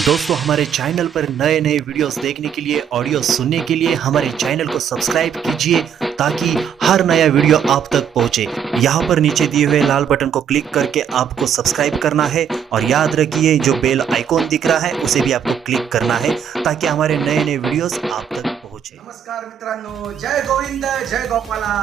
दोस्तों, हमारे चैनल पर नए नए वीडियोस देखने के लिए, ऑडियो सुनने के लिए हमारे चैनल को सब्सक्राइब कीजिए ताकि हर नया वीडियो आप तक पहुँचे। यहाँ पर नीचे दिए हुए लाल बटन को क्लिक करके आपको सब्सक्राइब करना है और याद रखिए, जो बेल आइकॉन दिख रहा है, उसे भी आपको क्लिक करना है ताकि हमारे नए नए वीडियोस आप तक पहुँचे। नमस्कार मित्रांनो, जय गोविंद, जय गोपाला।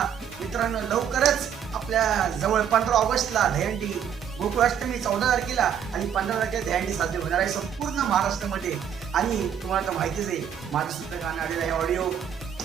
मित्रांनो, लवकरच आपल्या जवळ पंधरा ऑगस्टला दहीहंडी गोकुळाष्टमी चौदा तारखेला आणि पंधरा तारखेला दहीहंडी साध्य होणार आहे संपूर्ण महाराष्ट्रामध्ये. आणि तुम्हाला तर माहितीच आहे माझं सुद्धा गाणं आलेलं आहे ऑडिओ.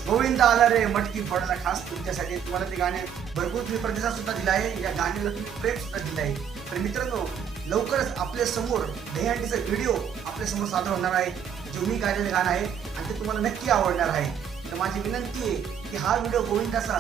गोविंद आला रे मटकी फोडायला खास तुमच्यासाठी तुम्हाला ते गाणे भरपूर तुम्ही प्रतिसाद सुद्धा दिला आहे. या गाण्याला तुम्ही प्रेम सुद्धा दिलं आहे. तर मित्रांनो लवकरच आपल्यासमोर दहीहंडीचा व्हिडिओ आपल्यासमोर सादर होणार आहे. जो मी गायलेलं गाणं आहे आणि ते तुम्हाला नक्की आवडणार आहे. तर माझी विनंती आहे की हा व्हिडिओ गोविंदाचा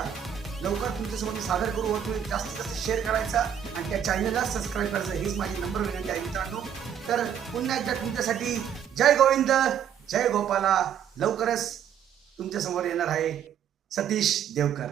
लवकर तुमच्यासमोर मी सादर करू. होतो तुम्ही जास्तीत जास्त शेअर करायचा आणि त्या चॅनलला सबस्क्राईब करायचं. हीच माझी नंबर विनंती आहे मित्रांनो. तर पुन्हा एकदा तुमच्यासाठी जय गोविंद जय गोपाला. लवकरच तुमच्यासमोर येणार आहे सतीश देवकर.